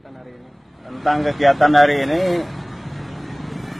kegiatan hari ini? Tentang kegiatan hari ini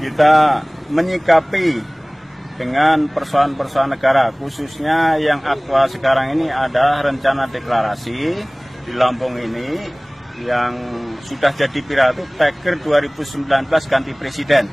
kita menyikapi dengan persoalan-persoalan negara khususnya yang aktual sekarang ini ada rencana deklarasi di Lampung ini yang sudah jadi viral itu Taker 2019 ganti presiden.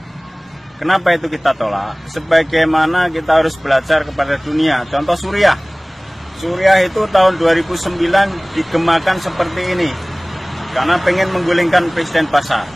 Kenapa itu kita tolak? Sebagaimana kita harus belajar kepada dunia. Contoh Suriah. Suriah itu tahun 2009 digemakan seperti ini karena pengen menggulingkan Presiden Basar.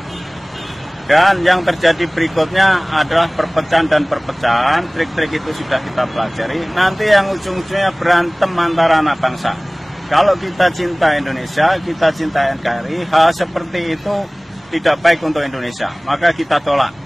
Dan yang terjadi berikutnya adalah perpecahan dan perpecahan. Trik-trik itu sudah kita pelajari. Nanti yang ujung-ujungnya berantem antara anak bangsa. Kalau kita cinta Indonesia, kita cinta NKRI, hal seperti itu tidak baik untuk Indonesia. Maka kita tolak.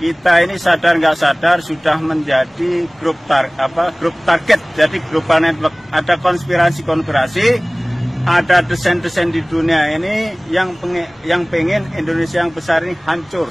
Kita ini sadar nggak sadar sudah menjadi grup tar apa grup target. Jadi global network ada konspirasi-konspirasi ada desain-desain di dunia ini yang pengen, yang pengen Indonesia yang besar ini hancur.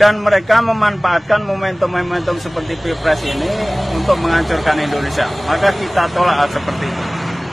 Dan mereka memanfaatkan momentum-momentum seperti pilpres ini untuk menghancurkan Indonesia. Maka kita tolak seperti itu.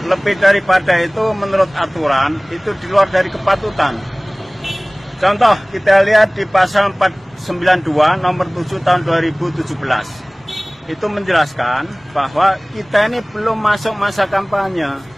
Lebih daripada itu menurut aturan itu di luar dari kepatutan. Contoh kita lihat di pasal 492 nomor 7 tahun 2017 itu menjelaskan bahwa kita ini belum masuk masa kampanye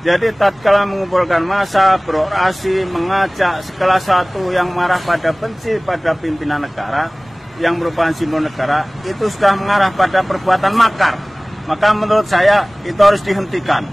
jadi tatkala mengumpulkan massa, berorasi, mengajak sekelas satu yang marah pada benci pada pimpinan negara yang merupakan simbol negara itu sudah mengarah pada perbuatan makar. Maka menurut saya itu harus dihentikan.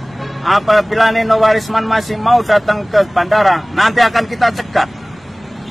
Apabila Nino Warisman masih mau datang ke bandara, nanti akan kita cegat.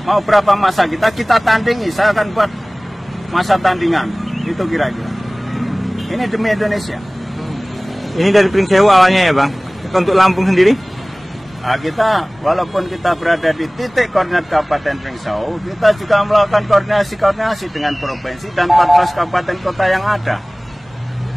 Mau berapa masa kita, kita tandingi. Saya akan buat masa tandingan. Itu kira-kira. Ini demi Indonesia. Ini dari Pringsewu awalnya ya Bang? Untuk Lampung sendiri? Nah, kita walaupun kita berada di titik koordinat Kabupaten Pringsau, kita juga melakukan koordinasi-koordinasi dengan provinsi dan 14 kabupaten kota yang ada.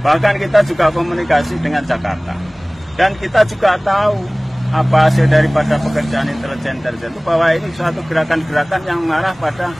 Bahkan kita juga komunikasi dengan Jakarta. Dan kita juga tahu apa hasil daripada pekerjaan intelijen-intelijen itu bahwa ini suatu gerakan-gerakan yang mengarah pada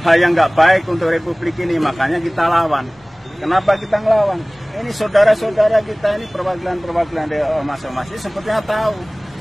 hal yang nggak baik untuk Republik ini. Makanya kita lawan. Kenapa kita ngelawan? Ini saudara-saudara kita ini perwakilan-perwakilan dari ormas-ormas ini sepertinya tahu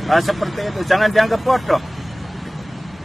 hal seperti itu. Jangan dianggap bodoh.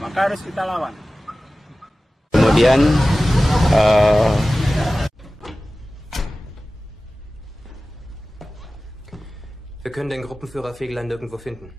Maka harus kita lawan. Kemudian uh, Wir können den Gruppenführer Fegelein nirgendwo finden.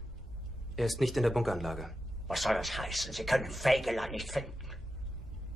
Er ist nicht in der Bunkeranlage. Was soll das heißen? Sie können Fegelein nicht finden.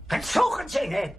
Dann suchen Sie ihn!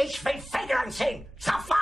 Ich will Fegelein sehen! Sofort!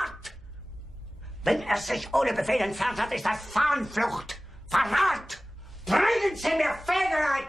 Wenn er sich ohne Befehl entfernt hat, ist das Fahnenflucht, Verrat. Bringen Sie mir Federer